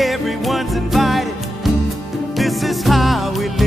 Everyone's invited. This is how we live.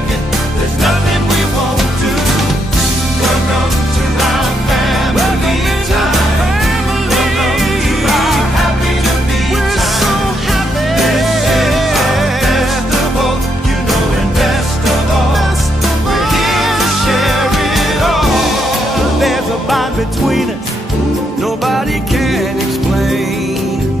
Bond between us nobody can explain.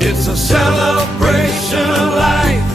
It's a celebration of life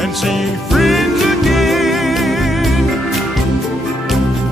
and seeing friends again.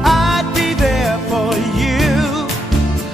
I'd be there for you.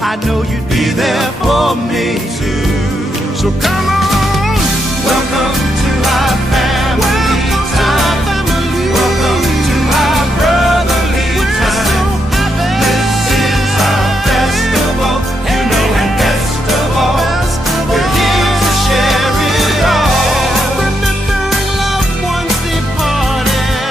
I know you'd be there for me too. So come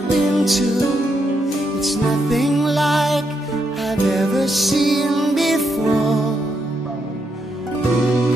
ever been to. It's nothing like I've ever seen before.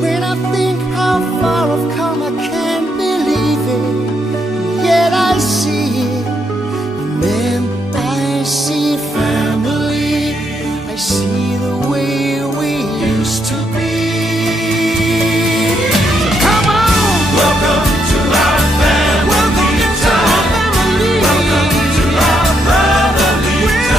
When I think how far I've come, I can't.